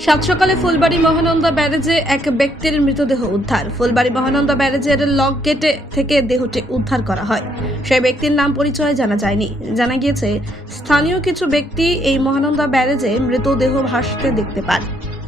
সাত সকালে ফুলবাড়ি মহানন্দা ব্যারেজে এক ব্যক্তির মৃতদেহ উদ্ধার। ফুলবাড়ি মহানন্দা ব্যারেজের লক গেটে থেকে দেহটি উদ্ধার করা হয়। সেই ব্যক্তির নাম পরিচয় জানা যায়নি। জানা গিয়েছে, স্থানীয় কিছু ব্যক্তি এই মহানন্দা ব্যারেজে মৃতদেহ ভাসতে দেখতে পান।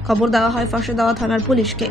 খবর দেওয়া হয় ফাঁসে দেওয়া থানার পুলিশকে।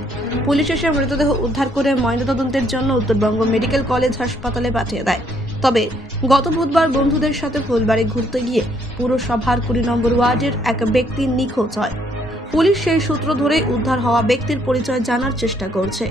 পুলিশ এসে মৃতদেহ উদ্ধার করে ময়নাতদন্তের জন্য উত্তরবঙ্গ মেডিকেল কলেজ হাসপাতালে পাঠিয়ে দেয়। তবে গত বুধবার বন্ধুদের সাথে ফুলবাড়ি ঘুরতে গিয়ে পুরসভার কুড়ি নম্বর ওয়ার্ডের এক ব্যক্তি নিখোঁজ হয়। পুলিশ সেই সূত্র ধরে উদ্ধার হওয়া ব্যক্তির পরিচয় জানার চেষ্টা করছে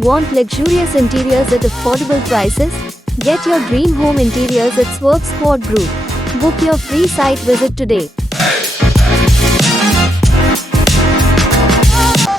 Want luxurious interiors at affordable prices? Get your dream home interiors at Swerve Sport Group. Book your free site visit today.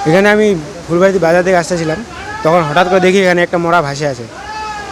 এখানে আমি ফুলবাড়িতে বাজার থেকে আসতেছিলাম তখন হঠাৎ করে দেখি এখানে একটা মরা ভাসে আছে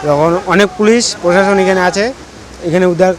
তখন অনেক পুলিশ প্রশাসন এখানে আছে এখানে উদ্ধার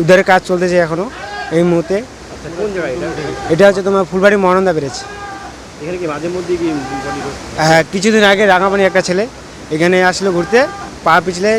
উদ্ধারের কাজ চলতেছে এখনও এই মুহূর্তে। আচ্ছা এটা? হচ্ছে তোমার ফুলবাড়ি মহানন্দা বেড়েছে এখানে কি মাঝে মধ্যে কি বডি হ্যাঁ কিছুদিন আগে রাঙাপানি একটা ছেলে এখানে আসলো ঘুরতে পা পিছলে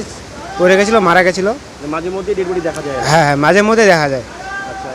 পড়ে গেছিল মারা গেছিল। মাঝে মধ্যে দেখা যায়। হ্যাঁ হ্যাঁ মাঝে মধ্যে দেখা যায়। আচ্ছা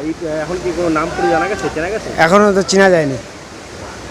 এখন কি কোনো নাম করে জানা গেছে? চেনা গেছে? এখনও তো চেনা যায়নি।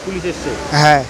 পুলিশ এসছে? হ্যাঁ।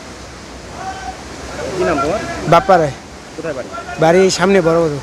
কি নাম তোমার? বাপ্পারে কোথায় বাড়ি? বাড়ির সামনে বড় বড়।